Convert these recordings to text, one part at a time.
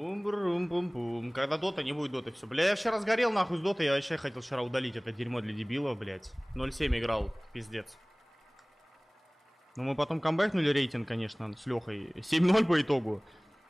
бум бум бум бум Когда дота, не будет доты, все. Бля, я вчера сгорел нахуй с доты, я вообще хотел вчера удалить это дерьмо для дебилов, блядь. 0.7 играл, пиздец. Ну, мы потом камбэкнули рейтинг, конечно, с Лехой. 7-0 по итогу.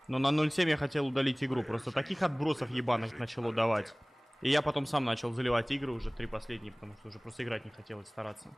Но на 0.7 я хотел удалить игру. Просто таких отбросов ебаных начало давать. И я потом сам начал заливать игры, уже три последние, потому что уже просто играть не хотелось стараться.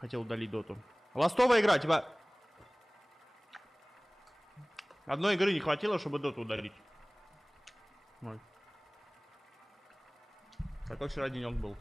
Хотел удалить доту. Ластовая игра, типа... Одной игры не хватило, чтобы доту удалить. Ой. Такой вчера денек был.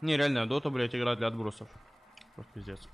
Не, реально, дота, блядь, игра для отбросов. Просто пиздец.